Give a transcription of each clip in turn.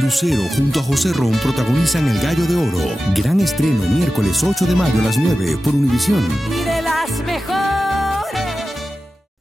Lucero junto a José Ron protagonizan El Gallo de Oro. Gran estreno miércoles 8 de mayo a las 9 por Univisión. Y de las mejores.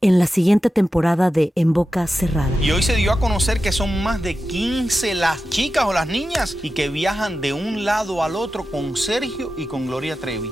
En la siguiente temporada de En Boca Cerrada. Y hoy se dio a conocer que son más de 15 las chicas o las niñas y que viajan de un lado al otro con Sergio y con Gloria Trevi.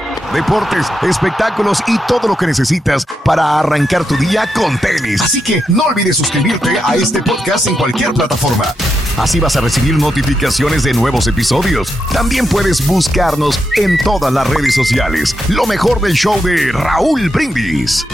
deportes, espectáculos y todo lo que necesitas para arrancar tu día con tenis. Así que no olvides suscribirte a este podcast en cualquier plataforma. Así vas a recibir notificaciones de nuevos episodios. También puedes buscarnos en todas las redes sociales. Lo mejor del show de Raúl Brindis.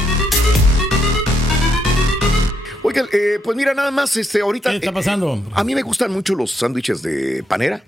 Oigan, eh, pues mira, nada más, este, ahorita. ¿Qué está eh, pasando? eh, a mí me gustan mucho los sándwiches de panera.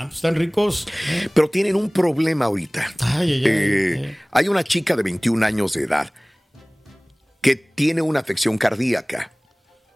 Ah, pues están ricos. Pero tienen un problema ahorita. Ay, ay, ay. Eh, hay una chica de 21 años de edad que tiene una afección cardíaca.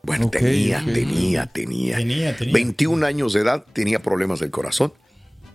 Bueno, tenía, tenía, tenía, Tenía, tenía. 21 años de edad, tenía problemas del corazón.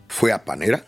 Fue a Panera.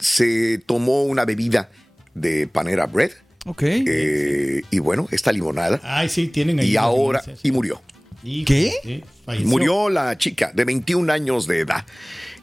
Se tomó una bebida de Panera Bread. Ok. eh, y bueno, esta limonada. Ay, sí, tienen ahí. Y ahora, y murió. Hijo, ¿Qué? Murió la chica de 21 años de edad.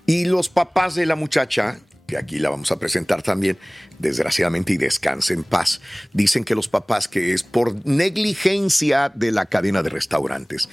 Y los papás de la muchacha, que aquí la vamos a presentar también, desgraciadamente y descanse en paz, dicen que los papás que es por negligencia de la cadena de restaurantes.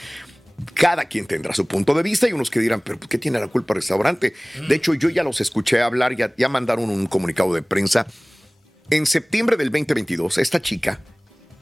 Cada quien tendrá su punto de vista y unos que dirán, pero ¿qué tiene la culpa el restaurante? De hecho, yo ya los escuché hablar, ya, ya mandaron un comunicado de prensa. En septiembre del 2022, esta chica,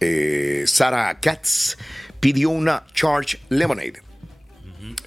eh, Sara Katz, pidió una Charge Lemonade.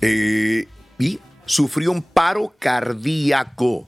Eh, y sufrió un paro cardíaco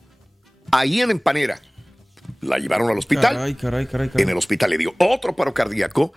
ahí en Empanera. La llevaron al hospital. Caray, caray, caray, caray. En el hospital le dio otro paro cardíaco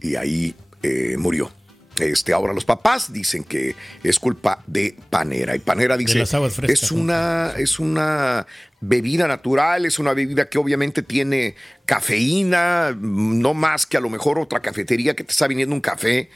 y ahí eh, murió. Este, ahora los papás dicen que es culpa de Panera. Y Panera dice, es una, es una bebida natural, es una bebida que obviamente tiene cafeína, no más que a lo mejor otra cafetería que te está viniendo un café.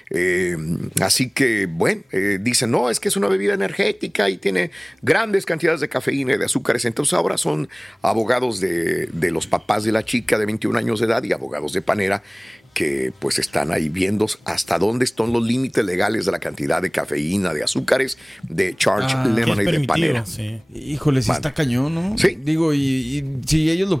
Eh, así que, bueno, eh, dicen, no, es que es una bebida energética y tiene grandes cantidades de cafeína y de azúcares. Entonces ahora son abogados de, de los papás de la chica de 21 años de edad y abogados de Panera que pues están ahí viendo hasta dónde están los límites legales de la cantidad de cafeína, de azúcares, de Charge Ah, Lemonade de Panera. sí. Híjole, Vale. está cañón, ¿no? Sí. Digo, y, y si ellos lo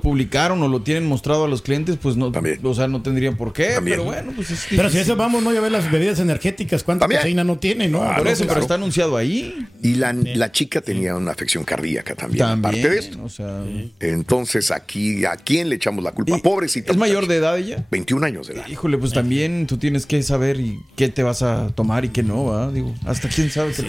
publicaron o lo tienen mostrado a los clientes, pues no, También. o sea, no tendrían por qué. También. Pero bueno, pues es Pero si eso vamos, ¿no? Ya ver las bebidas energéticas, ¿cuánta También. cafeína no tiene, no? Ah, Por eso, claro. pero está anunciado ahí. Y la, la chica tenía una afección cardíaca también, aparte de También. esto. O sea, Entonces aquí, ¿a quién le echamos la culpa? Pobrecita. ¿Es mayor de edad ella? 21 años de edad. Híjole, pues también tú tienes que saber y qué te vas a tomar y qué no, ¿va? Digo, hasta quién sabe qué Sí,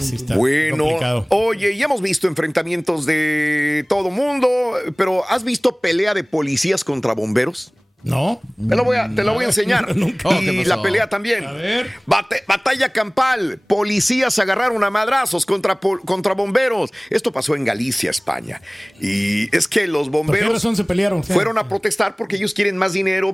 sí está Bueno, complicado. oye, ya hemos visto enfrentamientos de todo mundo, pero ¿has visto pelea de policías contra bomberos? No. Te lo voy a, te lo voy a enseñar. Nunca. y ¿Qué la pelea también. A ver. Bate- batalla campal. Policías agarraron a madrazos contra, contra bomberos. Esto pasó en Galicia, España. Y es que los ¿Por qué bomberos razón se pelearon? fueron a protestar porque ellos quieren más dinero,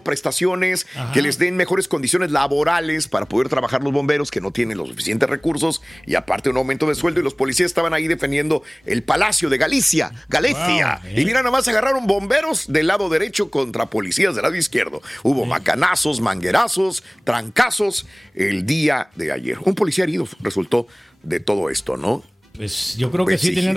prestaciones, Ajá. que les den mejores condiciones laborales para poder trabajar los bomberos que no tienen los suficientes recursos y aparte un aumento de sueldo y los policías estaban ahí defendiendo el Palacio de Galicia, Galicia. Wow, ¿eh? Y mira, nada más agarraron bomberos del lado derecho contra policías del lado izquierdo. Hubo macanazos, manguerazos, trancazos el día de ayer. Un policía herido resultó de todo esto, ¿no? Pues yo creo que Pues sí, sí. tienen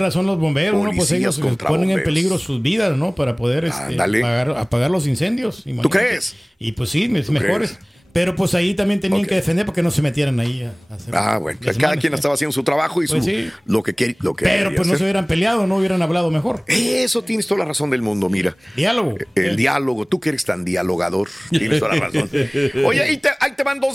razón los bomberos, ¿no? Pues ellos ponen en peligro sus vidas, ¿no? Para poder este, apagar, apagar los incendios. imagínate. crees? Y pues sí, es mejor. crees? Pero pues ahí también tenían que defender porque no se metieran ahí a hacer Ah, bueno, cada quien estaba haciendo su trabajo y su, Pues sí. lo que quería. Lo que Pero pues no se hubieran peleado, no hubieran hablado mejor. Eso tienes toda la razón del mundo, mira. Diálogo. El diálogo, tú que eres tan dialogador, tienes toda la razón. Oye, ahí te, ahí te van dos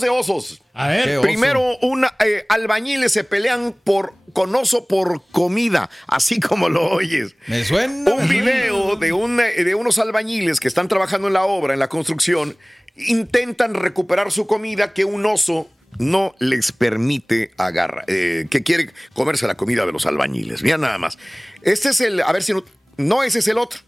de osos. A ver. ¿Qué oso? Primero, una, eh, albañiles se pelean por, con oso por comida, así como lo oyes. Me suena. Un video de, un, eh, de unos albañiles que están trabajando en la obra, en la construcción, intentan recuperar su comida que un oso no les permite agarrar, eh, que quiere comerse la comida de los albañiles. Mira nada más. Este es el, a ver si no, no, ese es el otro.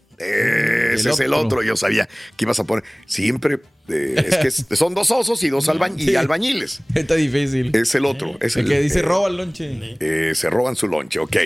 Ese El es el otro. yo sabía que ibas a poner. Siempre, eh, es que es- son dos osos y dos alba- y albañiles. Está difícil. Es el otro. Es el el que dice eh, roba el lonche. eh, se roban su lonche, ok.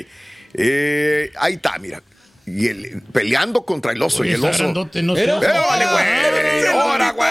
Eh, ahí está, mira. Y el, peleando contra el oso Oye, y el oso. grandote, no. ¡Eh, órale, güey! ¡Ahora, güey!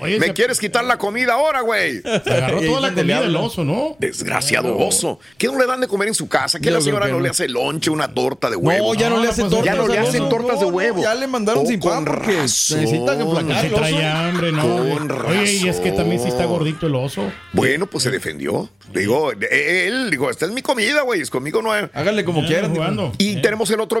¿Me se- quieres quitar la comida ahora, güey? Se agarró toda la comida el hablan. oso, ¿no? Desgraciado oso. ¿Qué no le dan de comer en su casa? ¿Que Yo la señora que no no. le hace lonche, una torta de huevo? No, ya no le hace pues, tortas. ya no le hacen tortas de No, huevo. Ya le mandaron Oh, sin pan porque razón. necesita que Se flacar el trae oso. hambre, ¿no? Con Oye, y es que también sí está razón. gordito el oso. Bueno, pues se defendió. Digo, él, digo, esta es mi comida, güey. Es conmigo no es. Háganle como quieran. Y Eh. tenemos el otro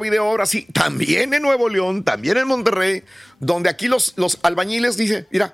video ahora sí, también en Nuevo León, también en Monterrey, donde aquí los, los albañiles dicen, mira,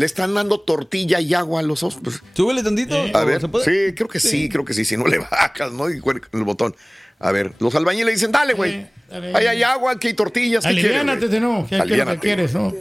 le están dando tortilla y agua a los osos. Pues, Súbele tantito. a ¿O ver, se puede? sí, creo que sí. creo que sí, si no le bajas, ¿no? Y cuelga el botón. A ver, los albañiles dicen, dale, güey. Ahí hay agua, aquí hay tortillas. ¿qué quieres, Aliviánate, güey? ¿no? ¿Qué, qué es lo que Aliviánate. quieres, no?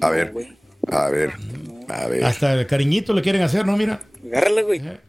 A ver, a ver, a ver. Hasta el cariñito le quieren hacer, ¿no? Mira.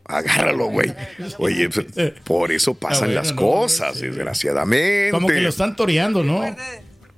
Agárralo, güey. Oye, pues, por eso pasan bueno, las no, cosas, sí. desgraciadamente. Como que lo están toreando, ¿no?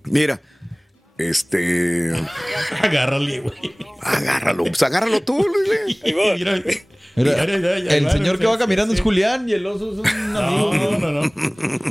Mira, este. Agárrale, güey. Agárralo, pues agárralo tú, Luis. Mira, Mira, mira, ya, ya, el señor que va caminando sí. es Julián y el oso es un amigo. No, no, no.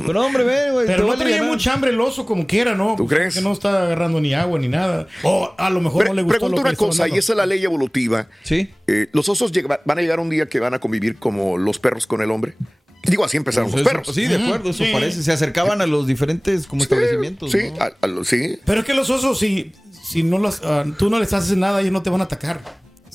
Pero hombre, ve, güey. Pero va no a traía mucha hambre el oso como quiera, ¿no? ¿Tú crees? Que no está agarrando ni agua ni nada. O a lo mejor Pre- no le gustó pregunto lo que una cosa, y esa es la ley evolutiva. Sí. Eh, ¿Los osos van a llegar un día que van a convivir como los perros con el hombre? Digo, así empezaron Pues los eso- perros. sí, de acuerdo, eso Sí. parece. Se acercaban a los diferentes como establecimientos. Sí, ¿no? a- a los- sí. Pero es que los osos, si, si no los, ah, tú no les haces nada, ellos no te van a atacar.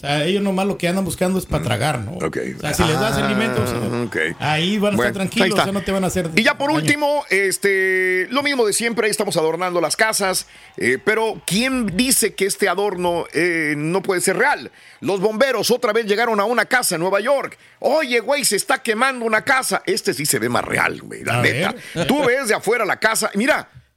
O sea, ellos nomás lo que andan buscando es para tragar, ¿no? O sea, si les das Ah, alimentos, ok. ahí van a Bueno, estar tranquilos, o sea, no te van a hacer. Y ya por daño. último, este, lo mismo de siempre, ahí estamos adornando las casas, eh, pero ¿quién dice que este adorno eh, no puede ser real? Los bomberos otra vez llegaron a una casa en Nueva York. Oye, güey, se está quemando una casa. Este sí se ve más real, güey, la A neta. ver. Tú ves de afuera la casa, mira,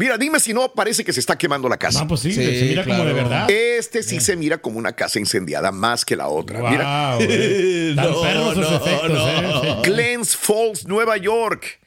mira, dime si no parece que se está quemando la casa. No, pues sí, Sí, se mira como de verdad. Este sí se mira como una casa incendiada más que la otra. Mira, Wow, güey. Tan No, perros esos no, efectos, no. ¿eh? Glens Falls, Nueva York.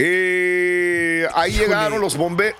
Eh, ahí llegaron los bomberos.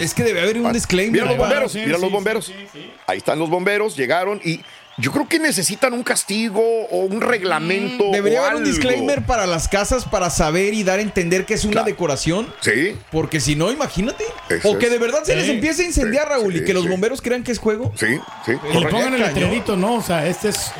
Es que debe haber un Ah, disclaimer. Mira los bomberos, sí, mira sí, los sí, bomberos. sí, sí. Ahí están los bomberos, llegaron y yo creo que necesitan un castigo o un reglamento. Debería o haber un disclaimer para las casas para saber y dar a entender que es una Claro. decoración. Sí, Porque si no, imagínate. Eso o que es. de verdad se les empiece a incendiar, Sí, Raúl, y sí, que los sí. bomberos crean que es juego. sí, sí. Y pongan el letrerito, ¿no? O sea, este es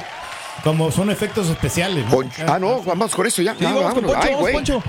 como son efectos especiales. ¿no? Ah, no, vamos con eso ya. Sí, Ah, vamos con. Poncho, Ay, vamos. Poncho.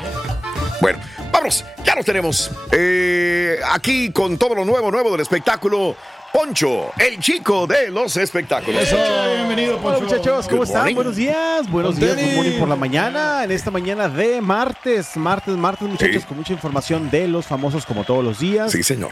Bueno, vamos, ya lo tenemos. Eh, aquí con todo lo nuevo, nuevo del espectáculo. Poncho, el chico de los espectáculos. Eso, bienvenido, Hola Poncho. muchachos, ¿cómo Good están? morning. Buenos días, buenos días, good morning por la mañana, en esta mañana de martes, martes, martes muchachos, Sí. con mucha información de los famosos como todos los días, Sí, señor.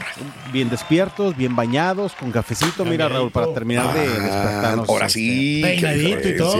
bien despiertos, bien bañados, con cafecito, mira. Raúl, para terminar de Ah, despertarnos. ahora este, sí. Peinadito y todo.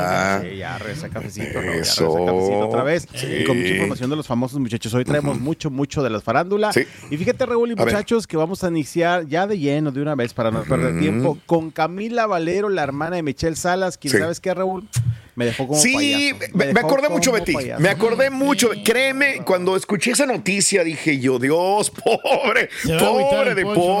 Sí, ya regresa cafecito, ¿no? Ya Eso. cafecito otra vez. Sí. Y con mucha información de los famosos muchachos. Hoy traemos mucho, mucho de las farándula. Sí. Y fíjate, Raúl y muchachos, que vamos a iniciar ya de lleno de una vez para no perder tiempo, con Camila Valero, la hermana de Michelle Salas, quien Sí. sabes qué, Raúl, me dejó como Sí, payaso. me, me dejó acordé mucho de ti. payaso. Me acordé mucho. Créeme, cuando escuché esa noticia dije yo, Dios, pobre, pobre de Poncho, ¿no?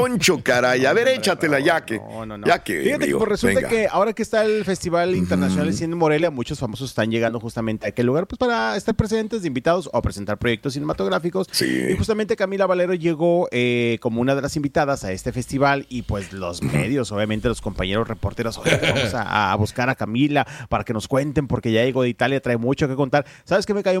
Poncho, caray. A ver, échatela ya que. Ya que. Fíjate que pues, resulta venga. que ahora que está el Festival Internacional de Cine en Morelia, muchos famosos están llegando justamente a aquel lugar pues para estar presentes de invitados o presentar proyectos cinematográficos. Y justamente Camila Valero llegó eh, como una de las invitadas a este festival y pues los medios, obviamente los compañeros reporteros, "Oye, vamos a, a buscar a Camila para que nos cuenten porque ya llegó de Italia, trae mucho que contar. ¿Sabes qué me cayó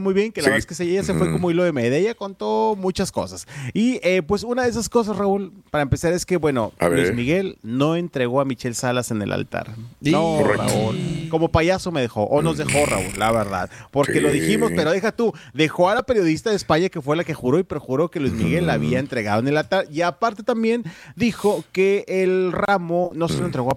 muy bien? Que la Sí. verdad es que se- ella se fue como hilo de media, ella contó muchas cosas. Y eh, pues una de esas cosas, Raúl, para empezar es que, bueno, A Luis ver. Miguel no entregó a Michelle Salas en el altar. Sí. No, Correcto. Raúl. Como payaso me dejó, o nos dejó, Raúl, la verdad. Porque Sí. lo dijimos, pero deja tú, dejó a la periodista de España que fue la que juró y perjuró que Luis Miguel la había entregado en el altar. Y aparte también dijo que el ramo no se lo entregó a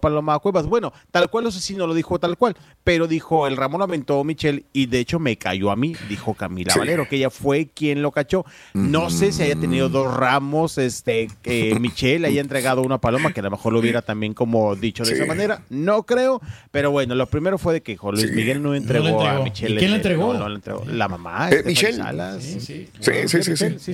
Paloma Cuevas. Bueno, tal cual, eso sí no lo dijo tal cual, pero dijo, el ramo lo aventó Michelle y de hecho me cayó a mí, dijo Camila Sí. Valero, que ella fue quien lo cachó. No sé si haya tenido dos ramos, este, que Michelle haya entregado una paloma, que a lo mejor lo hubiera también como dicho de Sí. esa manera. No creo, pero bueno, lo primero fue de que jo, Luis Sí. Miguel no entregó, entregó. a Michelle. ¿Y quién le el- entregó? No, no le entregó. La mamá, Eh, Michelle. Salas. Sí, sí. Sí, sí, sí, sí. Sí,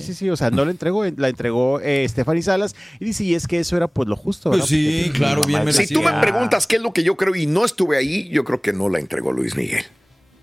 sí, sí, o sea, no la entregó, la entregó eh, Stephanie Salas y dice, y es que eso era pues lo justo. Pues sí, Porque, claro, bien Si tú me preguntas qué es lo que yo creo y no estuve ahí, yo creo que no la entregó Luis Miguel.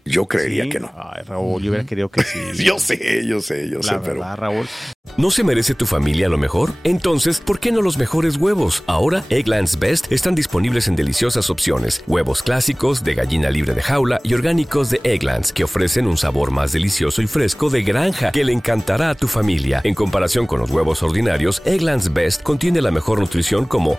Yo creería Sí. que no. Ay, Raúl, yo hubiera querido que sí. Yo sé, yo sé, yo sé, pero. Raúl. ¿No se merece tu familia lo mejor? Entonces, ¿por qué no los mejores huevos? Ahora, Egglands Best están disponibles en deliciosas opciones. Huevos clásicos, de gallina libre de jaula y orgánicos de Egglands, que ofrecen un sabor más delicioso y fresco de granja que le encantará a tu familia. En comparación con los huevos ordinarios, Egglands Best contiene la mejor nutrición como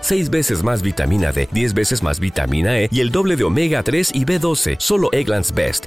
6 veces más vitamina D, 10 veces más vitamina E y el doble de omega 3 y B12. Solo Egglands Best.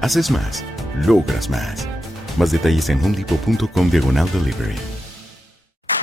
Haces más, logras más. Más detalles en homedepot.com diagonal delivery.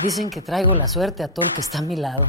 Dicen que traigo la suerte a todo el que está a mi lado.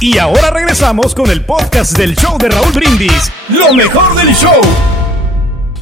Y ahora regresamos con el podcast del show de Raúl Brindis. Lo mejor del show.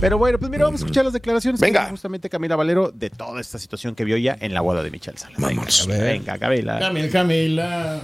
Pero bueno, pues mira, vamos a escuchar las declaraciones Venga. justamente Camila Valero de toda esta situación que vio ya en la boda de Michelle Salas. Vamos. Venga, venga, Camila. Camila, Camila.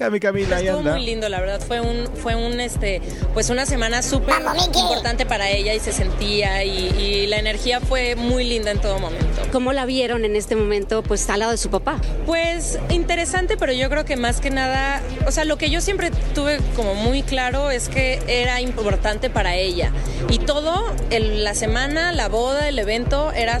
Cami, Camila, ahí Estuvo anda. muy lindo, la verdad. Fue un, fue un, este, pues una semana súper importante para ella y se sentía y, y la energía fue muy linda en todo momento. ¿Cómo la vieron en este momento, pues al lado de su papá? Pues interesante, pero yo creo que más que nada, o sea, lo que yo siempre tuve como muy claro es que era importante para ella. Y todo, el- la semana, la boda, el evento, era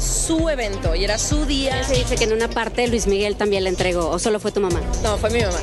su evento y era su día. Se dice que en una parte Luis Miguel también la entregó, o solo fue tu mamá. No, fue mi mamá.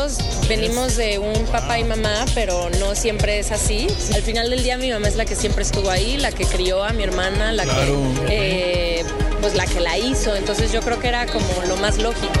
Todos venimos de un papá y mamá, pero no siempre es así. Al final del día mi mamá es la que siempre estuvo ahí, la que crió a mi hermana, la Claro. que eh, pues la que la hizo. Entonces yo creo que era como lo más lógico.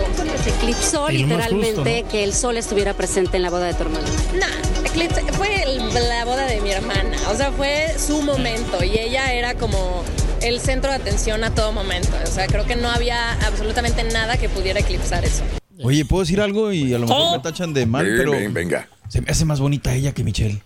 Se eclipsó Y literalmente justo, que el sol estuviera presente en la boda de tu hermano. Nah, eclipse- fue el- la boda de mi hermana. O sea, fue su momento y ella era como el centro de atención a todo momento. O sea, creo que no había absolutamente nada que pudiera eclipsar eso. Oye, ¿puedo decir algo? Y a lo mejor me tachan de mal, pero. ven, venga. Se me hace más bonita ella que Michelle.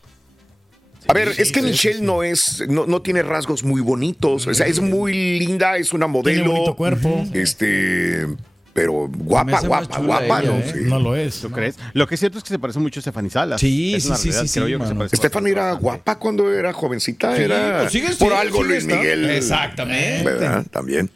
A ver, es que Michelle no es, no, no tiene rasgos muy bonitos. O sea, es muy linda, es una modelo. bonito cuerpo. Este, pero guapa, guapa, guapa, ¿no? Sí. No lo es. ¿Tú crees? Lo que es cierto es que se parece mucho a Stephanie Salas. Sí, Es sí, sí, sí, creo sí, yo que se mano. parece Estefan era guapa cuando era jovencita, Sí, era pues sigue- por sigue- algo sigue Luis. Miguel. Exactamente. ¿Verdad? También.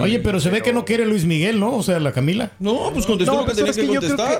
Oye, pero se ve que no quiere Luis Miguel, ¿no? O sea, la Camila. No, pues No, pues, ¿sabes qué? Yo creo que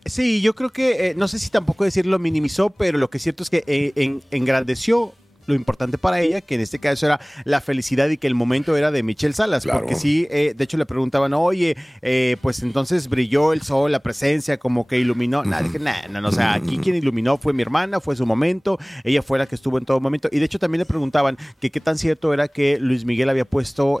Sí, yo creo que, eh, no sé si tampoco decir lo minimizó, pero lo que es cierto es que eh, en- engrandeció lo importante para ella, que en este caso era la felicidad y que el momento era de Michelle Salas, Claro. porque sí, eh, de hecho le preguntaban, oye, eh, pues entonces brilló el sol, la presencia, como que iluminó. Nada, dije, nah, no, no, o sea, aquí quien iluminó fue mi hermana, fue su momento, ella fue la que estuvo en todo momento. Y de hecho también le preguntaban que qué tan cierto era que Luis Miguel había puesto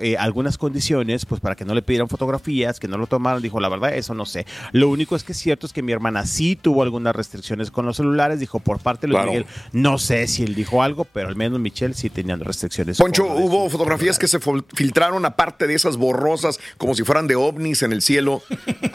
eh, algunas condiciones, pues para que no le pidieran fotografías, que no lo tomaran. Dijo, la verdad, eso no sé. Lo único es que es cierto es que mi hermana sí tuvo algunas restricciones con los celulares, dijo por parte de Luis Claro. Miguel. No sé si él dijo algo, pero al menos Michelle sí tenía restricciones. Poncho, hubo fotografías que se filtraron aparte de esas borrosas, como si fueran de ovnis en el cielo,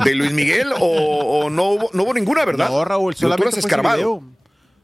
de Luis Miguel, o, o no, hubo, no hubo ninguna, ¿verdad? No, Raúl, tú solamente ese escarbado. video.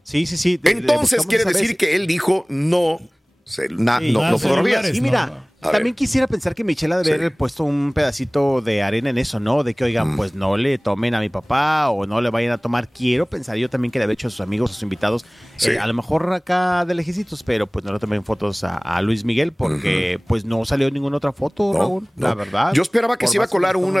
Sí, sí, sí. de- Entonces quiere vez. decir que él dijo no, se- na- Sí. no, Ah, no fotografías. Y mira, A también ver. quisiera pensar que Michelle ha de haber puesto un pedacito de arena en eso, ¿no? De que, Mm. oigan, pues no le tomen a mi papá o no le vayan a tomar. Quiero pensar yo también que le había hecho a sus amigos, a sus invitados, Sí. eh, a lo mejor acá de lejecitos, pero pues no le tomen fotos a, a Luis Miguel porque pues no salió ninguna otra foto, Raúl, la No. verdad. Yo esperaba que Por se iba a colar una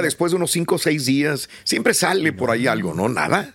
después de unos 5 o 6 días. Siempre sale por ahí algo, ¿no? Nada.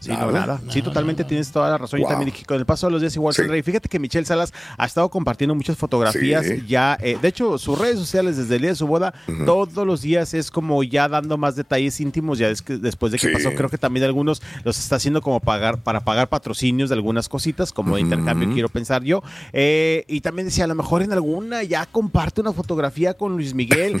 Sí, no, nada. Sí, totalmente tienes toda la razón. Wow. Yo también dije, con el paso de los días igual Sí. saldrá. Y fíjate que Michelle Salas ha estado compartiendo muchas fotografías Sí. ya. eh, de hecho, sus redes sociales desde el día de su boda, todos los días es como ya dando más detalles íntimos. Ya es que después de que Sí. pasó, creo que también algunos los está haciendo como pagar para pagar patrocinios de algunas cositas, como de intercambio, quiero pensar yo. Eh, y también decía, a lo mejor en alguna ya comparte una fotografía con Luis Miguel.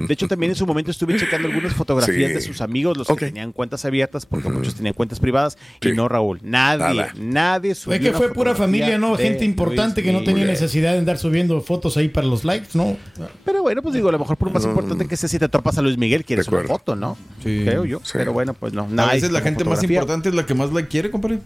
De hecho, también en su momento estuve checando algunas fotografías de sus amigos, los que tenían cuentas abiertas, porque muchos tenían cuentas privadas, y no Raúl. Nadie, Nada. nadie subió Es que fue pura familia, ¿no? Gente importante Luis que no tenía Miguel. necesidad de andar subiendo fotos ahí para los likes, ¿no? Pero bueno, pues digo, a lo mejor por más importante que sea, si te topas a Luis Miguel, quieres una foto, ¿no? Sí. Creo yo. Pero bueno, pues no. A veces la gente más importante es la que más la quiere, compadre.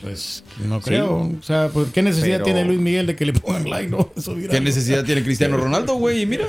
Pues no creo. O sea, pues, ¿qué necesidad Pero- tiene Luis Miguel de que le pongan like, no? Eso dirá. ¿Qué necesidad tiene Cristiano Ronaldo, güey? Y mira.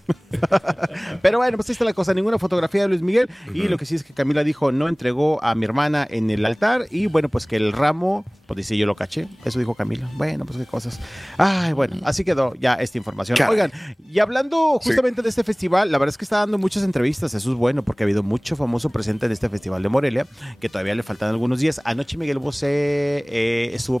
Pero bueno, pues ahí está la cosa, ninguna fotografía de Luis Miguel. Y lo que sí es que Camila dijo, no entregó a mi hermana en el altar. Y bueno, pues que el ramo, pues dice, yo lo caché. Eso dijo Camila. Bueno, pues qué cosas. Ay, bueno, así quedó ya esta información. Caray. Oigan, y hablando justamente de este festival, la verdad es que está dando muchas entrevistas. Eso es bueno, porque ha habido mucho famoso presente en este festival de Morelia, que todavía le faltan algunos días. Anoche Miguel Bosé eh, estuvo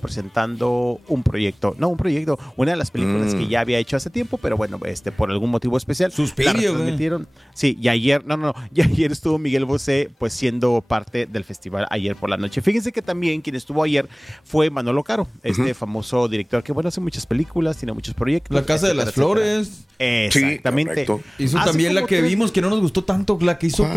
presentando un proyecto, no un proyecto, una de las películas Mm. que ya había hecho hace tiempo, pero bueno, este por algún motivo especial. Suspirio, retransmitieron. Sí, y ayer, no, no, no, y ayer estuvo Miguel Bosé pues siendo parte del festival ayer por la noche. Fíjense que también quien estuvo ayer fue Manolo Caro, este famoso director que bueno, hace muchas películas, tiene muchos proyectos. La Casa de las etcétera. Flores. Exactamente. Hizo Hace también la que tres- vimos que no nos gustó tanto, la que hizo ¿Cuál?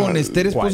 con Esther ¿Cuál?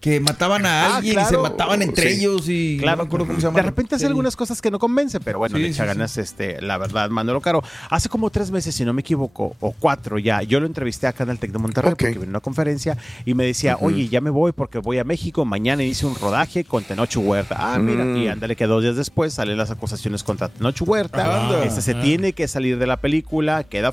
Que mataban a Ah, alguien y se mataban entre Sí. ellos y Claro, no me acuerdo cómo se llama. De repente hace algunas cosas que no convence, pero bueno, Sí, le echa ganas, este, la verdad, Manolo Caro. Hace como tres meses, si no me equivoco, o cuatro ya, yo lo entrevisté acá en el Tec de Monterrey porque vino a una conferencia y me decía, oye, ya me voy porque voy a México, mañana hice un rodaje con Tenoch Huerta. Ah, mira, Mm. y ándale que dos días después salen las acusaciones contra Tenoch Huerta. Anda. Este se Ah. tiene que salir de la película, queda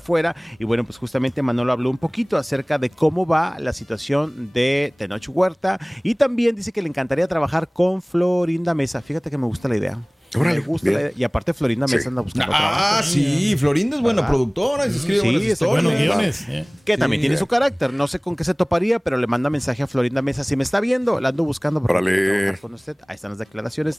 fuera. Y bueno, pues justamente Manolo habló un poquito acerca de cómo va la situación de Tenoch Huerta. Y también dice que le encantaría trabajar con Florinda Mesa. Fíjate que me gusta la idea. Órale, me gusta la. Y aparte Florinda Sí. Mesa anda buscando Ah, trabajo. sí, Florinda es buena ¿Verdad? productora se escribe Sí, buenas está historias. buenos guiones, eh. Que Sí. también tiene su carácter. No sé con qué se toparía, pero le manda mensaje a Florinda Mesa. Si me está viendo, la ando buscando trabajar con usted. Ahí están las declaraciones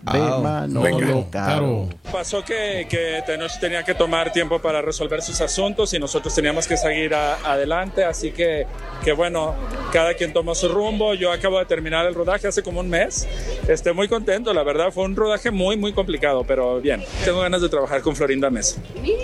de Ah, Manolo venga. Caro. Pasó que, que Tenoch tenía que tomar tiempo para resolver sus asuntos y nosotros teníamos que seguir a- adelante, así que, que bueno, cada quien tomó su rumbo. Yo acabo de terminar el rodaje hace como un mes. Estoy muy contento, la verdad, fue un rodaje muy, muy complicado, pero bien. Tengo ganas de trabajar con Florinda Mesa. Mira,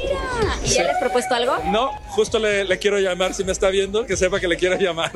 ¿y ya le has propuesto algo? No, justo le, le quiero llamar, si me está viendo, que sepa que le quiero llamar.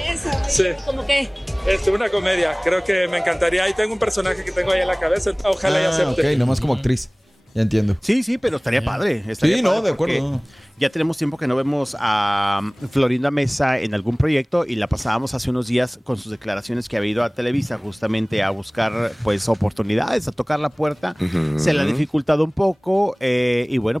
Eso. Sí. ¿Cómo qué? Es una comedia, creo que me encantaría. Y tengo un personaje que tengo ahí en la cabeza, ojalá y Ah, acepte. ok, nomás como actriz. Ya entiendo. Sí, sí, pero estaría padre. estaría Sí, no, de porque acuerdo. Ya tenemos tiempo que no vemos a um, Florinda Mesa en algún proyecto y la pasábamos hace unos días con sus declaraciones que había ido a Televisa justamente a buscar pues oportunidades, a tocar la puerta. Se le ha dificultado un poco eh, y bueno,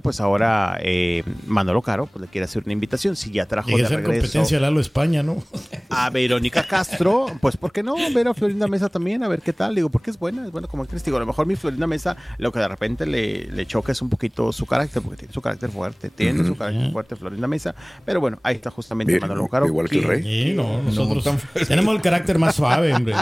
pues ahora eh, Manolo Caro pues, le quiere hacer una invitación. Si ya trajo Llegué de regreso competencia a Lalo España, ¿no? a Verónica Castro, pues ¿por qué no? Ver a Florinda Mesa también, a ver qué tal. Digo, porque es buena, es buena como actriz. Digo, a lo mejor mi Florinda Mesa, lo que de repente le, le, le choca es un poquito su carácter, porque tiene su carácter fuerte, tiene su carácter fuerte Florinda Mesa, pero bueno, ahí está justamente Bien, Manolo Caro. igual que el rey. Sí, no, nosotros tenemos el carácter más suave, hombre.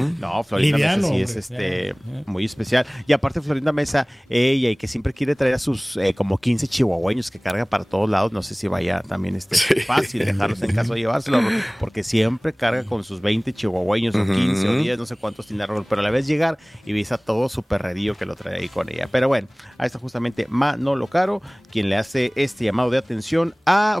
No, Florinda Liviano, Mesa sí es este muy especial. Y aparte Florinda Mesa, ella y que siempre quiere traer a sus eh, como 15 chihuahueños que carga para todos lados, no sé si vaya también este fácil dejarlos en caso de llevárselo, porque siempre carga con sus 20 chihuahueños o 15 o 10, no sé cuántos tiene Raúl, pero a la vez llegar y ves a todo su perrerío que lo trae ahí con ella. Pero bueno, ahí está justamente Manolo Caro, quien le hace este llamado de atención a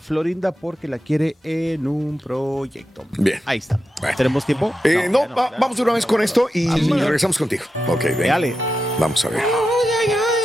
Florinda porque la quiere en un proyecto. Bien. Ahí está. ¿Tenemos tiempo? Eh, no, va- vamos de una vez con esto y regresamos contigo. Ok. Dale. Vamos a ver.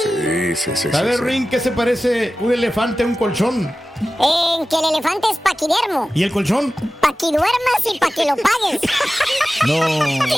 Sí, sí, sí. ¿Sabes, sí, sí. Ring, qué se parece un elefante a un colchón? En que el elefante es paquidermo. ¿Y el colchón? Pa' que duermas y pa' que lo pagues. No,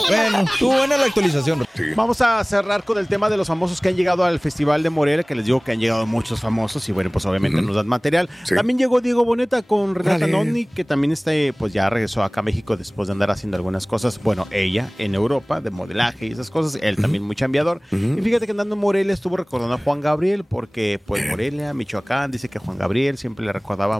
bueno, estuvo buena la actualización. Vamos a cerrar con el tema de los famosos que han llegado al Festival de Morelia, que les digo que han llegado muchos famosos y bueno, pues obviamente nos dan material. También llegó Diego Boneta con Renata Órale. Nonni, que también está, eh, pues ya regresó acá a México después de andar haciendo algunas cosas. Bueno, ella en Europa, de modelaje y esas cosas, él también muy chambeador. Y fíjate que andando en Morelia estuvo recordando a Juan Gabriel, porque pues Morelia, Michoacán, dice que Juan Gabriel siempre le recordaba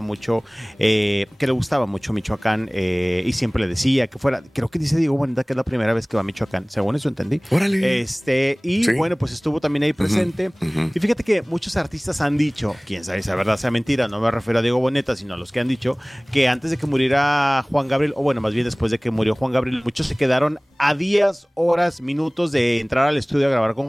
mucho, eh, que le gustaba mucho Michoacán eh, y siempre le decía que fuera, creo que dice Diego Boneta que es la primera vez que va a Michoacán, según eso entendí. Órale. Este, y Sí. bueno, pues estuvo también ahí presente. Y fíjate que muchos artistas han dicho, quién sabe si es verdad sea mentira, no me refiero a Diego Boneta, sino a los que han dicho que antes de que muriera Juan Gabriel, o bueno, más bien después de que murió Juan Gabriel, muchos se quedaron a días, horas, minutos de entrar al estudio a grabar con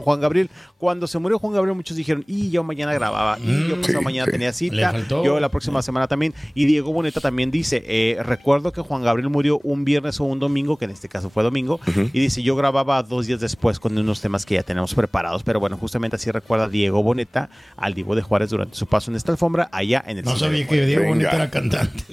Juan Gabriel. Cuando se murió Juan Gabriel, muchos dijeron, y yo mañana grababa, y yo pasado sí, mañana sí. tenía cita, yo la próxima semana también. Y Diego Boneta también dice, eh, recuerdo que Juan Gabriel murió un viernes o un domingo, que en este caso fue domingo, y dice, yo grababa dos días después con unos temas que ya tenemos preparados, pero bueno, justamente así recuerda Diego Boneta al Divo de Juárez durante su paso en esta alfombra allá en el No sabía que. Diego Venga. Boneta era cantante.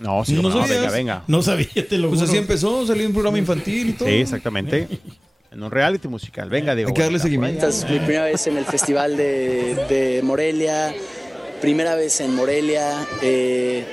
No, sí, ¿No no, sabías? venga, venga. No sabía, te lo Pues juro. así empezó, salió un programa infantil y todo. Sí, exactamente. En un reality musical. Venga, Diego. Hay que darle seguimiento. Esta es mi primera vez en el Festival de, de Morelia, primera vez en Morelia. eh,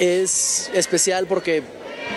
es especial porque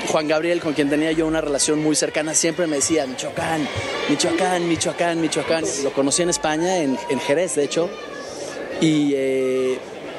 Juan Gabriel, con quien tenía yo una relación muy cercana, siempre me decía, Michoacán, Michoacán, Michoacán, Michoacán. Lo conocí en España, en, en Jerez, de hecho, y eh,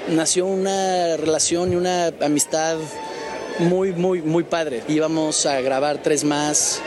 nació una relación y una amistad muy, muy, muy padre. Íbamos a grabar tres más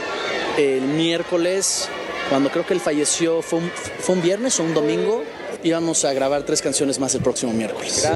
el miércoles, cuando creo que él falleció, fue un, fue un viernes o un domingo. Íbamos a grabar tres canciones más el próximo miércoles.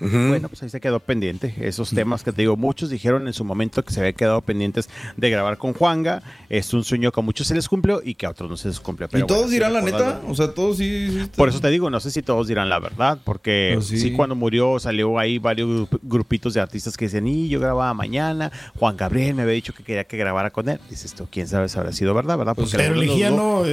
Bueno, pues ahí se quedó pendiente. Esos temas que te digo, muchos dijeron en su momento que se había quedado pendientes de grabar con Juanga. Es un sueño que a muchos se les cumplió y que a otros no se les cumplió. ¿Y Pero todos bueno, sí dirán la neta? O sea, todos sí. sí Por eso te digo, no sé si todos dirán la verdad, porque Pues sí. sí. cuando murió salió ahí varios grup- grupitos de artistas que decían, y yo grababa mañana, Juan Gabriel me había dicho que quería que grabara con él. Dices tú, quién sabe si habrá sido verdad, ¿verdad? Porque Pero elegía, no- no,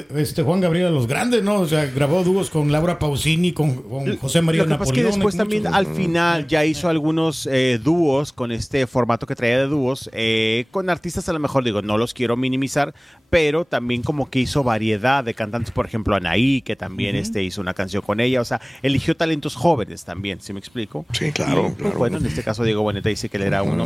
este, Juan Gabriel a los grandes, ¿no? O sea, grabó dúos con Laura Pausini, con, con José María Lo que pasa es que Napoleón. después y también muchos- al final ya hizo algunos eh, dúos con este formato que traía de dúos eh, con artistas a lo mejor digo no los quiero minimizar pero también como que hizo variedad de cantantes por ejemplo Anaí que también este hizo una canción con ella o sea eligió talentos jóvenes también ¿sí me explico? Sí, claro, Y, claro. bueno en este caso Diego Boneta dice que él era uno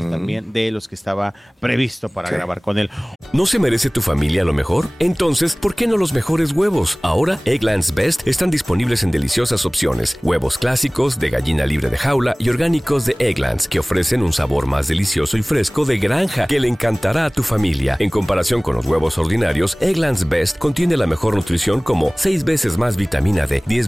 también de los que estaba previsto para grabar con él ¿No se merece tu familia lo mejor? Entonces, ¿por qué no los mejores huevos? Ahora, Egglands Best están disponibles en deliciosas opciones. Huevos clásicos, de gallina libre de jaula y orgánicos de Egglands, que ofrecen un sabor más delicioso y fresco de granja que le encantará a tu familia. En comparación con los huevos ordinarios, Egglands Best contiene la mejor nutrición como 6 veces más vitamina D, 10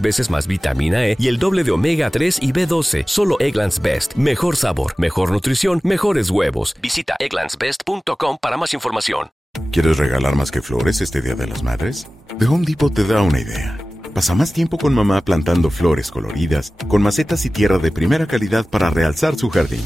veces más vitamina E y el doble de omega 3 y B12. Solo Egglands Best. Mejor sabor, mejor nutrición, mejores huevos. Visita egglandsbest.com para más información. ¿Quieres regalar más que flores este Día de las Madres? The Home Depot te da una idea. Pasa más tiempo con mamá plantando flores coloridas, con macetas y tierra de primera calidad para realzar su jardín.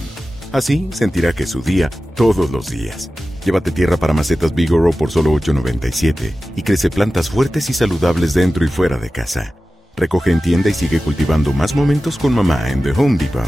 Así sentirá que es su día todos los días. Llévate tierra para macetas Bigoro por solo $8.97 y crece plantas fuertes y saludables dentro y fuera de casa. Recoge en tienda y sigue cultivando más momentos con mamá en The Home Depot.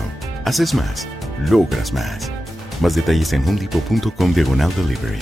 Haces más, logras más. Más detalles en homedepot.com diagonal delivery.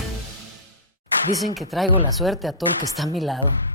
Dicen que traigo la suerte a todo el que está a mi lado.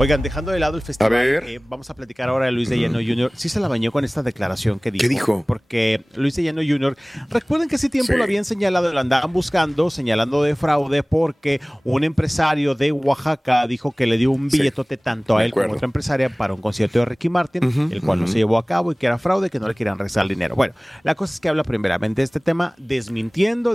Oigan, dejando de lado el festival, eh, vamos a platicar ahora de Luis de Llano Jr. Sí se la bañó con esta declaración que dijo. ¿Qué dijo? Porque Luis de Llano Jr., recuerden que ese tiempo Sí. lo habían señalado, lo andaban buscando, señalando de fraude porque un empresario de Oaxaca dijo que le dio un Sí. billetote tanto a él como a otra empresaria para un concierto de Ricky Martin, el cual no se llevó a cabo y que era fraude, que no le querían regresar el dinero. Bueno, la cosa es que habla primeramente de este tema, desmintiendo,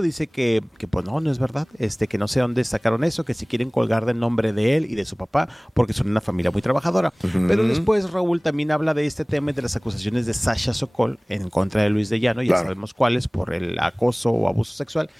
dice que, que pues no, no es verdad, este, que no sé dónde sacaron eso, que si quieren colgar del nombre de él y de su papá, porque son una familia muy trabajadora. Pero después Raúl también habla de este tema y de las acusaciones de Sasha Sokol en contra de Luis de Llano, ya Claro. sabemos cuáles, por el acoso o abuso sexual.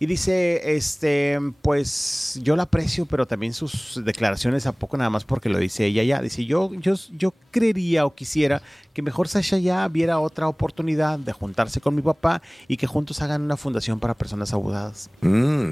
Y dice, este, pues yo la aprecio, pero también sus declaraciones a poco nada más porque lo dice ella ya. Dice, yo, yo, yo creería o quisiera que mejor Sasha ya viera otra oportunidad de juntarse con mi papá y que juntos hagan una fundación para personas abusadas. Mm.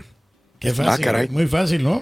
Qué fácil. Muy fácil, ¿no?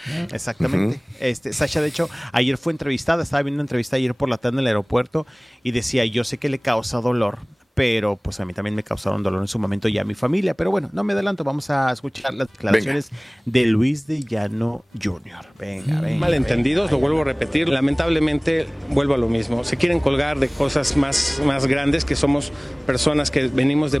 Exactamente. este, Sasha, de hecho, ayer fue entrevistada, estaba viendo una entrevista ayer por la tarde en el aeropuerto y decía, yo sé que le causa dolor, pero pues a mí también me causaron dolor en su momento y a mi familia. Pero bueno, no me adelanto, vamos a escuchar las declaraciones de Luis de Llano Jr. Venga, venga. malentendidos, lo vuelvo a repetir. Lamentablemente, vuelvo a lo mismo. Se quieren colgar de cosas más, más grandes, que somos personas que venimos de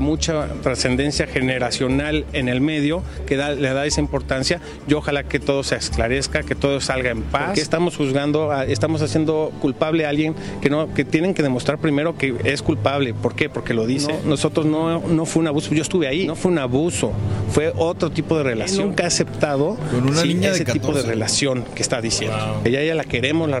mucha trascendencia generacional en el medio, que da- le da esa importancia. Yo ojalá que todo se esclarezca, que todo salga en paz. Que estamos juzgando, a- estamos haciendo culpable a alguien que no, que tienen que demostrar primero que es culpable. ¿Por qué? Porque lo dice. nosotros no, no fue un abuso. Yo estuve ahí. No fue un abuso. Fue otro tipo de relación. Nunca ha aceptado Con una sí, niña de ese tipo de 14. relación que está diciendo. Ella ya la queremos, la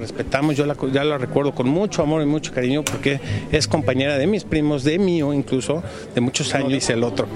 respetamos, yo la, ya la recuerdo con mucho amor y mucho cariño porque es compañera de mis primos, de mío incluso, de muchos años, dice el otro.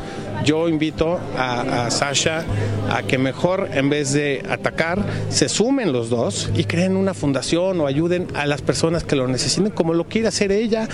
Yo invito a, a Sasha a que mejor, en vez de atacar, se sumen los dos y creen una fundación o ayuden a las personas que lo necesiten como lo quiere hacer ella.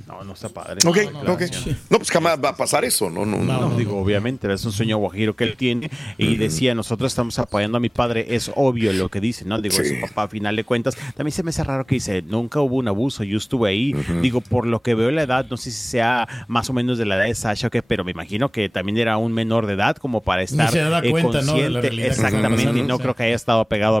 No, no está padre. Ok, No, ok. No, pues jamás va a pasar eso. No, no, no. No, digo, obviamente, es un sueño guajiro que él tiene. Y decía, nosotros estamos apoyando a mi padre, es obvio lo que dice, ¿no? Digo, Sí. su papá, a final de cuentas. También se me hace raro que dice, nunca hubo un abuso, yo estuve ahí. Digo, por lo que veo la edad, no sé si sea más o menos de la edad de Sasha o qué, pero me imagino que también era un menor de edad como para estar se da eh, cuenta, ¿no? de consciente. la realidad que está Exactamente, y no creo que haya estado pegado a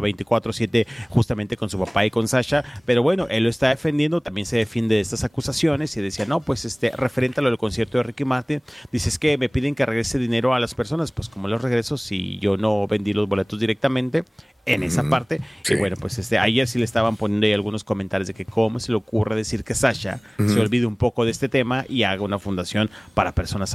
24-7 justamente con su papá y con Sasha. Pero bueno, él lo está defendiendo, también se defiende de estas acusaciones y decía, no, pues este, referente a lo del concierto de Ricky Martin, dices que me piden que regrese dinero a las personas, pues como los regreso si yo no vendí los boletos directamente en esa parte. Sí. Y bueno, pues este, ayer sí le estaban poniendo ahí algunos comentarios de que cómo se le ocurre decir que Sasha se olvide un poco de este tema y haga una fundación para personas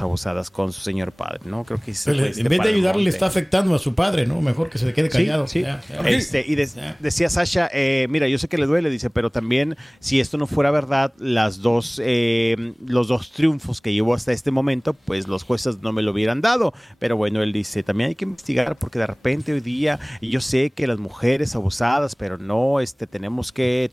abusadas con su señor padre, ¿no? Creo que se fue este en vez de ayudarle, le está afectando a su padre, ¿no? Mejor que se quede Sí, callado. sí. Este, y decía Sasha, eh, mira, yo sé que le duele, dice, pero también si esto no fuera verdad, las dos, eh, los dos triunfos que llevó hasta este momento, pues los jueces no me lo hubieran dado. Pero bueno, él dice, también hay que investigar porque de repente hoy día, yo sé que las mujeres abusadas, pero no, este, tenemos que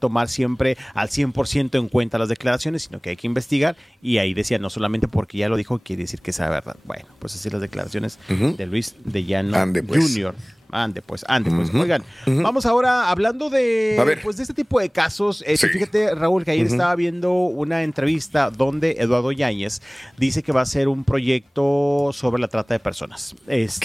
tomar siempre al 100% en cuenta las declaraciones, sino que hay que investigar. Y ahí decía, no solamente porque ya lo dijo, quiere decir que sea verdad. Bueno, pues así las declaraciones de Luis de Llano Ande, pues. Jr. Ande, pues, ande, pues. Oigan, vamos ahora hablando de, A ver. pues, de este tipo de casos. Eh, Sí. Fíjate, Raúl, que ayer estaba viendo una entrevista donde Eduardo Yáñez dice que va a hacer un proyecto sobre la trata de personas. Este,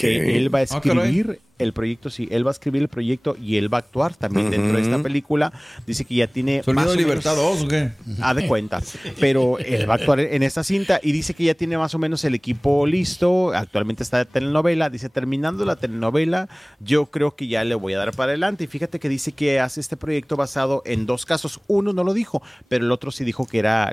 ¿Qué? él va a Ah, escribir el proyecto, sí, él va a escribir el proyecto y él va a actuar también dentro de esta película. Dice que ya tiene ¿Sonido más de o menos- Libertad 2 o qué? Haz de cuenta. Pero él va a actuar en esta cinta y dice que ya tiene más o menos el equipo listo. Actualmente está de telenovela. Dice, terminando la telenovela, yo creo que ya le voy a dar para adelante. Y fíjate que dice que hace este proyecto basado en dos casos. Uno no lo dijo, pero el otro sí dijo que era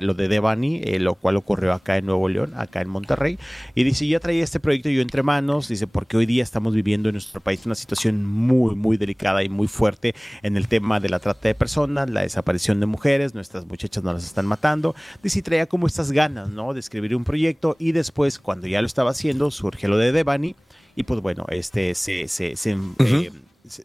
lo de Devani, eh, lo cual ocurrió acá en Nuevo León, acá en Monterrey. Y dice, ya traía este proyecto yo entre manos. Dice, porque hoy día estamos viviendo en nuestro país país una situación muy, muy delicada y muy fuerte en el tema de la trata de personas, la desaparición de mujeres, nuestras muchachas no las están matando. Dice, y traía como estas ganas, ¿no? De escribir un proyecto y después, cuando ya lo estaba haciendo, surge lo de Devani y pues bueno, este se, se, se, eh, se-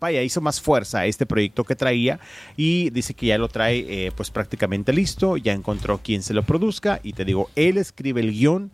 vaya, hizo más fuerza a este proyecto que traía y dice que ya lo trae eh, pues prácticamente listo, ya encontró quien se lo produzca y te digo, él escribe el guion,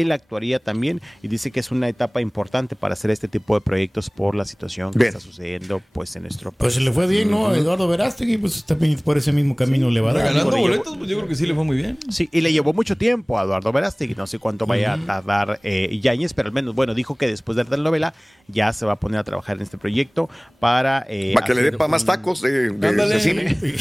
él actuaría también y dice que es una etapa importante para hacer este tipo de proyectos por la situación que está sucediendo pues en nuestro país. Pues se le fue bien, ¿no? A Eduardo Verástegui, pues también por ese mismo camino le va a dar. Digo, boletos, pues yo creo que sí le fue muy bien. Sí, y le llevó mucho tiempo a Eduardo Verástegui, no sé cuánto vaya a tardar eh, Yáñez, pero al menos, bueno, dijo que después de la telenovela ya se va a poner a trabajar en este proyecto para... eh, Para que le dé para más tacos de, de- Ándale. de.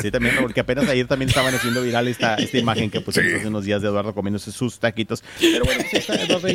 Sí, también, porque apenas ayer también estaban haciendo viral esta, esta imagen que pusimos hace unos días de Eduardo comiéndose sus taquitos. Pero bueno, sí está Eduardo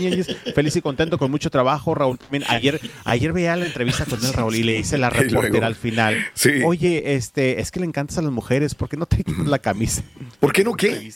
feliz y contento, con mucho trabajo, Raúl. También ayer, ayer veía la entrevista con el Raúl y le dice la reportera al final, sí. oye, este, es que le encantas a las mujeres, ¿por qué no te quitas la camisa? ¿Por qué no qué?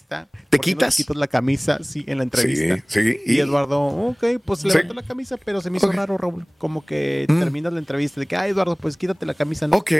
¿Te quitas? quitas la camisa, sí, en la entrevista. Sí, sí. Y, Eduardo, ok, pues levantó la camisa, pero se me hizo raro, Raúl. Como que terminas la entrevista de que, ah, Eduardo, pues quítate la camisa, ¿no? Ok.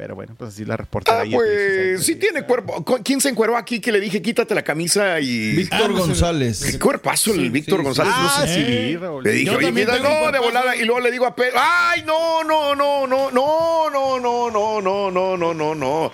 Pero bueno, pues así la reportera. Ah, pues sí tiene cuerpo. ¿Cu- ¿Quién se encueró aquí que le dije quítate la camisa y. Víctor González. Qué cuerpazo el Víctor González. Ah, no sé. sí, Raúl. Le dije, Yo oye, mira, no, de volada. Y luego le digo a Pedro, ay, no, no, no, no, no, no, no, no, no, no, no, no, no.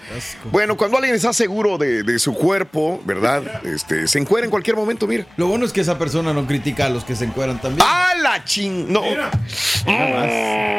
Bueno, cuando alguien está seguro de, de su cuerpo, ¿verdad? Este, se encuera en cualquier momento, mira. Lo bueno es que esa persona no critica a los que se encueran también. ¡Ah, la ching! No. Nada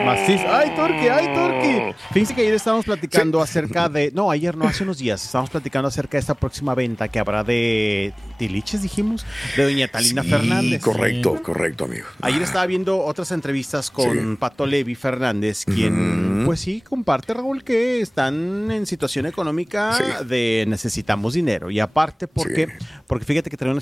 más. Macizo. ¡Ay, Turki! ¡Ay, Turki! Fíjense que ayer estábamos platicando acerca de. No, ayer no, hace unos días. Estábamos platicando acerca de esta próxima venta que habrá de Tiliches, dijimos, de Doña Talina Sí, Fernández. Correcto, correcto, amigo. Ayer estaba viendo otras entrevistas con Pato Levi Fernández, quien, pues sí, comparte, Raúl, que están en situación económica de necesitamos dinero. Y aparte, ¿por qué? Porque fíjate que trae una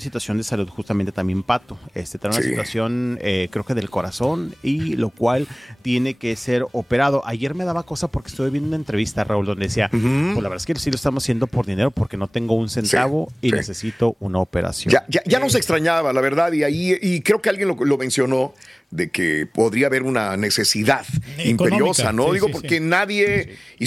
situación de salud justamente también Pato. Este, trae una Sí. situación, eh, creo que del corazón, y lo cual tiene que ser operado. Ayer me daba cosa porque estuve viendo una entrevista, Raúl, donde decía, pues la verdad es que sí lo estamos haciendo por dinero porque no tengo un centavo y sí. necesito una operación. Ya, ya, ya nos extrañaba, la verdad, y ahí, y creo que alguien lo, lo mencionó, de que podría haber una necesidad imperiosa, ¿no? sí, Digo, sí, porque sí. nadie, y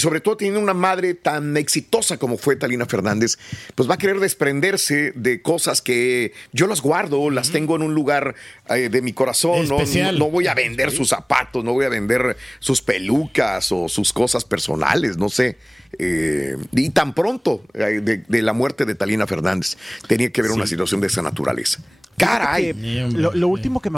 sobre todo teniendo una madre tan exitosa como fue Talina Fernández, pues va a querer desprenderse de cosas que yo las guardo, las tengo en un lugar eh, de mi corazón, ¿no? No voy a vender sus zapatos, no voy a vender sus pelucas o sus cosas personales, no sé. Eh, y tan pronto eh, de, de la muerte de Talina Fernández tenía que haber una situación de esa naturaleza. Caray. Lo, lo último que me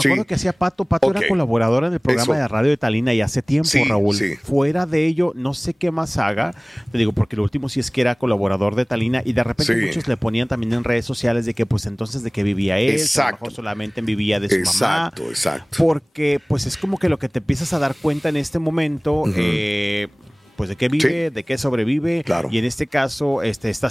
Sí. acuerdo que hacía Pato, Pato era colaboradora en el programa Eso. de radio de Talina y hace tiempo, Sí, Raúl. sí. Fuera de ello, no sé qué más haga. Te digo, porque lo último sí es que era colaborador de Talina y de repente Sí. muchos le ponían también en redes sociales de que pues entonces de que vivía él, que a lo Exacto. mejor solamente vivía de su mamá. Exacto, exacto. Porque pues es como que lo que te empiezas a dar cuenta en este momento, eh, pues de qué vive, de qué sobrevive. Y en este caso, este está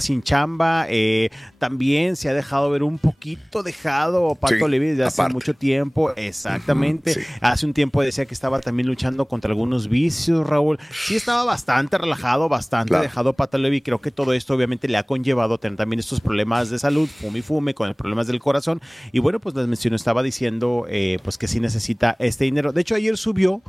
sin chamba. eh, también se ha dejado ver un poquito dejado Pato Sí, Levi desde hace mucho tiempo. Exactamente. Sí. Hace un tiempo decía que estaba también luchando contra algunos vicios, Raúl. Sí estaba bastante relajado, bastante Claro. dejado Pato Levi. Creo que todo esto obviamente le ha conllevado a tener también estos problemas de salud, fume y fume, con los problemas del corazón. Y bueno, pues les menciono, estaba diciendo eh, pues que sí necesita este dinero. De hecho, ayer subió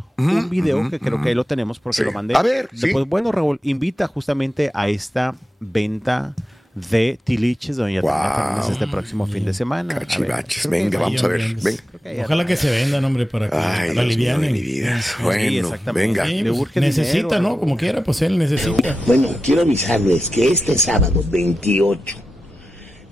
un video que creo que ahí lo tenemos porque lo mandé. A ver, sí. Pues bueno, Raúl, invita justamente a esta venta de tiliches, doña Talina Fernández, este próximo fin de semana. A ver, Cachivaches, venga, vamos a ver. Venga. Ojalá que se vendan, hombre, para que Ay, la alivianen. mi vida. Bueno, exactamente. venga. Sí, Le pues, urge necesita, dinero, ¿no? Como quiera, pues él necesita. Bueno, quiero avisarles que este sábado 28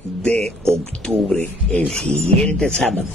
de octubre, el siguiente sábado,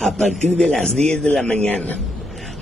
a partir de las 10 de la mañana,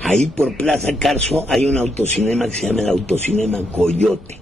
ahí por Plaza Carso hay un autocinema que se llama el Autocinema Coyote,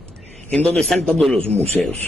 en donde están todos los museos.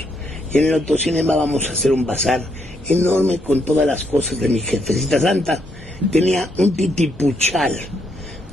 Y en el autocinema vamos a hacer un bazar enorme con todas las cosas de mi jefecita santa. Tenía un titipuchal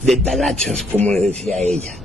de talachas, como le decía ella.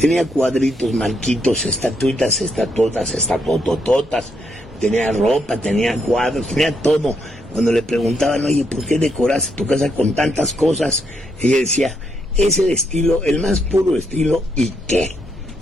Tenía cuadritos, marquitos, estatuitas, estatuotas, estatuotototas. Tenía ropa, tenía cuadros, tenía todo. Cuando le preguntaban, oye, ¿por qué decoraste tu casa con tantas cosas? Ella decía, es el estilo, el más puro estilo, ¿y qué?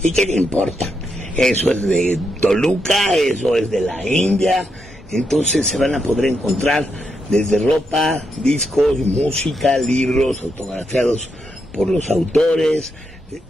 ¿Y qué le importa? Eso es de Toluca, eso es de la India. Entonces se van a poder encontrar desde ropa, discos, música, libros autografiados por los autores.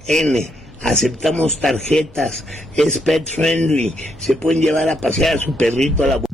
N. Aceptamos tarjetas, es pet friendly, se pueden llevar a pasear a su perrito a la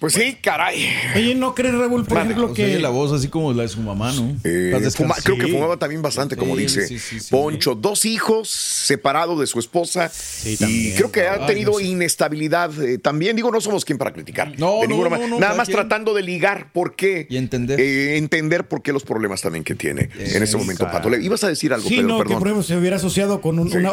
Pues sí, caray. Oye, ¿no crees, Raúl, por ejemplo, que... oye la voz así como la de su mamá, ¿no? Eh, fuma- creo que fumaba también bastante, como Sí, dice sí, sí, sí. Poncho. Dos hijos, separado de su esposa. y también. creo que ha Ay, tenido no sé. inestabilidad eh, también. Digo, no somos quien para criticar. No, de no, ninguna no, manera. no, Nada más quien. tratando de ligar por qué. Y entender. entender por qué los problemas también que tiene en ese momento, Pato. Le ibas a decir algo, Sí, Pedro, no, que perdón. por ejemplo se hubiera asociado con un- una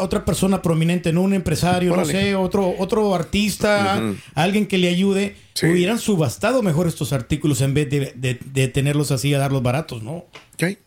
otra persona prominente, no un empresario, Órale. no sé, otro, otro artista, alguien que le ayude, hubieran subastado mejor estos artículos en vez de, de- de tenerlos así a darlos baratos, ¿no?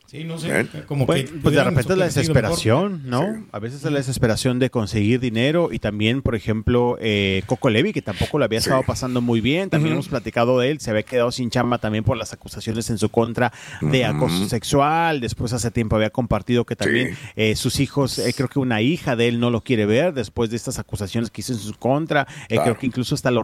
Sí, no sé, como Pues, que pues de repente es la mejor. desesperación, ¿no? A veces es la desesperación de conseguir dinero y también, por ejemplo, eh, Coco Levi, que tampoco lo había estado pasando muy bien, también hemos platicado de él, se había quedado sin chamba también por las acusaciones en su contra de acoso sexual, después hace tiempo había compartido que también eh, sus hijos, eh, creo que una hija de él no lo quiere ver después de estas acusaciones que hizo en su contra, eh, Claro. creo que incluso hasta lo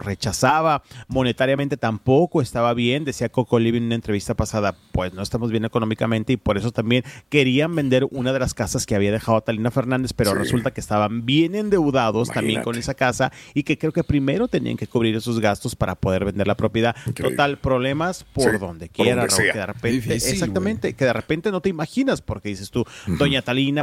rechazaba, monetariamente tampoco estaba bien, decía Coco Levi en una entrevista pasada, pues no estamos bien económicamente y por eso también querían vender una de las casas que había dejado Talina Fernández, pero Sí. resulta que estaban bien endeudados también con esa casa y que creo que primero tenían que cubrir esos gastos para poder vender la propiedad. Total, problemas por Sí, donde por quiera, donde sea. que de repente, Difícil, exactamente, que de repente no te imaginas porque dices tú, doña Talina,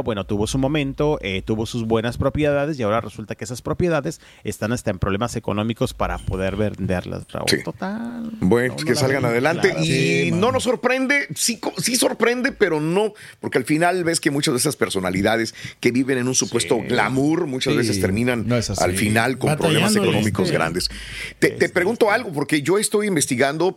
bueno, tuvo su momento, eh, tuvo sus buenas propiedades y ahora resulta que esas propiedades están hasta en problemas económicos para poder venderlas, Raúl. Total. Bueno, que salgan adelante. y Sí, no nos sorprende, sí, sí sorprende, pero no, porque al final ves que muchas de esas personalidades que viven en un supuesto glamour muchas Sí, veces terminan no al final con problemas económicos sí. grandes. Te, te pregunto algo, porque yo estoy investigando,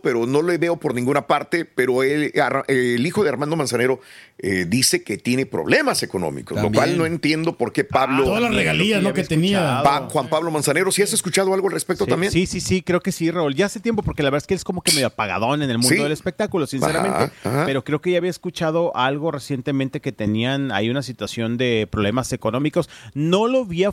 pero no le veo por ninguna parte, pero él- Ar- el hijo de Armando Manzanero eh, dice que tiene problemas económicos, lo cual no entiendo por qué Pablo... todas las regalías, ¿no? que tenía. Pa- Juan Pablo Manzanero, ¿sí has escuchado algo al respecto Sí, también? Sí, sí, sí, creo que sí, Raúl. Ya hace tiempo, porque la verdad es que él es como que medio apagadón en el mundo Sí. del espectáculo, sinceramente. Ajá, ajá. Pero creo que ya había escuchado algo recientemente que tenían ahí una situación de problemas económicos. No lo vi a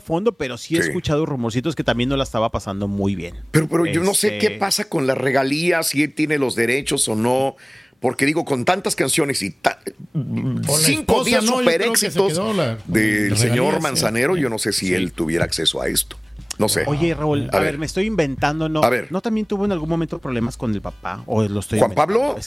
fondo, pero sí he Sí. escuchado rumorcitos que también no la estaba pasando muy bien. Pero, pero yo no sé Este, qué pasa con las regalías, si él tiene los derechos o no. Porque digo, con tantas canciones y ta- cinco esposa, días ¿no? Super creo que se éxitos la- del señor regalías, Manzanero, yo no sé si él tuviera acceso a esto. No sé. Oye, Raúl, a, ver, me estoy inventando, ¿no? A ver. ¿No también tuvo en algún momento problemas con el papá? ¿O lo estoy Juan inventando? Pablo, Es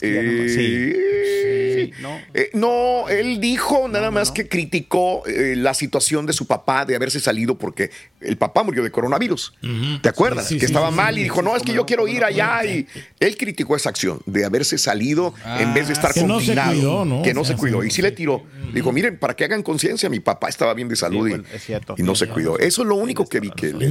que no eh, eh, no, él dijo nada más que criticó eh, la situación de su papá de haberse salido porque el papá murió de coronavirus. ¿Te acuerdas? Sí, sí, que sí, estaba sí, mal sí, y dijo, sí, no, es que yo quiero ir allá. Y él criticó esa acción de haberse salido en vez de estar que no se confinado. cuidó, ¿no? Que no O sea, se cuidó. sí, Y sí le tiró. Dijo, miren, para que hagan conciencia, mi papá estaba bien de salud y- bueno, es cierto. y, no se cuidó. Eso es lo único que vi que le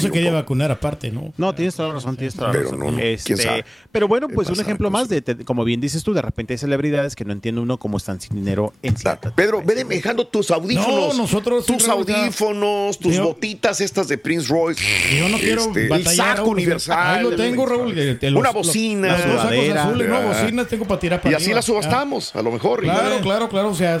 se quería vacunar aparte, ¿no? No, tienes toda la razón, tienes toda la Pero razón. no, quién Este, sabe. Pero bueno, pues un ejemplo más de, te- como bien dices tú, de repente hay celebridades que no entiende uno cómo están sin dinero en Pedro, ve dejando tus audífonos. No, nosotros Tus audífonos, tus yo- botitas estas de Prince Royce. Yo no quiero este, el batallar. saco Raúl, universal. Ahí lo tengo, Raúl. de- de los- Una los- bocina. Sudadera. azules, no, Ya. bocinas tengo para tirar para Y así arriba. la subastamos, a lo mejor. Claro, claro, claro. O sea,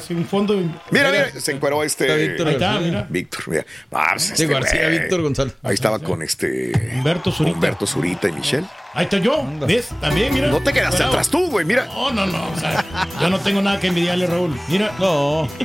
sin un fondo. Mira, mira, se encueró este. Está Víctor Ahí está, mira. Víctor, mira. Pues, este García. Víctor González. Ahí estaba con este. Humberto Zurita. Humberto Zurita y Michelle. Ahí estoy yo. ¿Ves? También, mira. No te quedaste Bravo. atrás tú, güey, mira. No, no, no. O sea, yo no tengo nada que envidiarle, Raúl. Mira. No.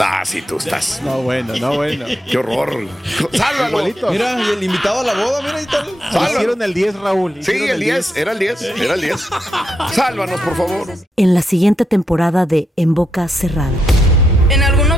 Ah, sí, tú estás. No, bueno, no, bueno. Qué horror. Sálvalo. Mira, y el invitado a la boda, mira ahí está. Sálvalo. Hicieron el 10, Raúl. Sí, el 10, era el 10, era el 10. Sálvanos, por favor. En la siguiente temporada de En Boca Cerrada.